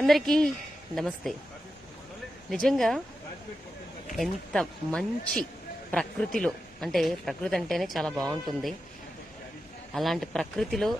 అందరికీ నమస్తే. నిజంగా ఎంత మంచి ప్రకృతిలో అంటే ప్రకృతి అంటేనే చాలా బాగుంటుంది. అలాంటి ప్రకృతిలో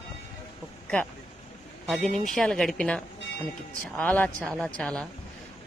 ఒక్క పది నిమిషాలు గడిపినా మనకి చాలా చాలా చాలా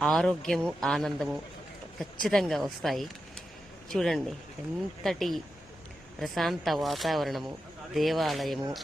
ఆరోగ్యము ఆనందము ఖచ్చితంగా వస్తాయి. చూడండి ఎంతటి ప్రశాంత వాతావరణము దేవాలయము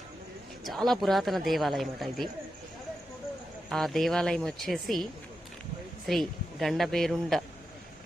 చాలా పురాతన దేవాలయం అట ఇది. ఆ దేవాలయం వచ్చేసి శ్రీ గండబేరుండ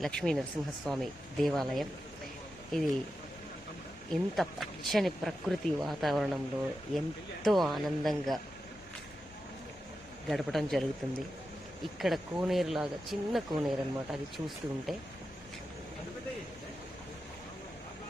లక్ష్మీ నరసింహస్వామి దేవాలయం. ఇది ఇంత పచ్చని ప్రకృతి వాతావరణంలో ఎంతో ఆనందంగా గడపడం జరుగుతుంది. ఇక్కడ కోనేరులాగా చిన్న కోనేరు అనమాట అది చూస్తూ ఉంటే.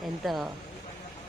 ఎంత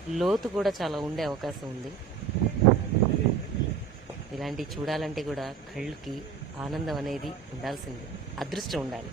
లోతు కూడా చాలా ఉండే అవకాశం ఉంది. ఇలాంటివి చూడాలంటే కూడా కళ్ళకి ఆనందం అనేది ఉండాల్సిందే. అదృష్టం ఉండాలి.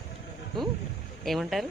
ఏమంటారు?